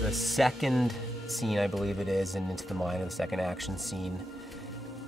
The second scene, I believe it is, and Into the Mind of the second action scene,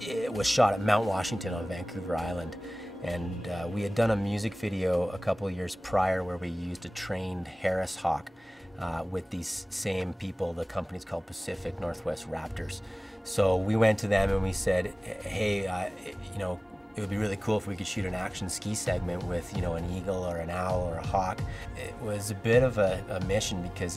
it was shot at Mount Washington on Vancouver Island. And uh, we had done a music video a couple years prior where we used a trained Harris Hawk uh, with these same people. The company's called Pacific Northwest Raptors. So we went to them and we said, hey, uh, you know, it would be really cool if we could shoot an action ski segment with, you know, an eagle or an owl or a hawk. It was a bit of a, a mission because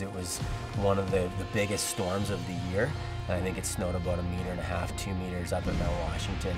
it was one of the, the biggest storms of the year. I think it snowed about a meter and a half, two meters up in Mount Washington.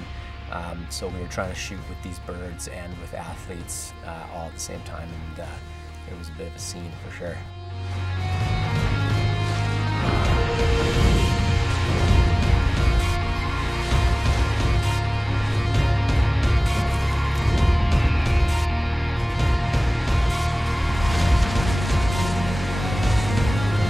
Um, so we were trying to shoot with these birds and with athletes uh, all at the same time, and uh, it was a bit of a scene for sure.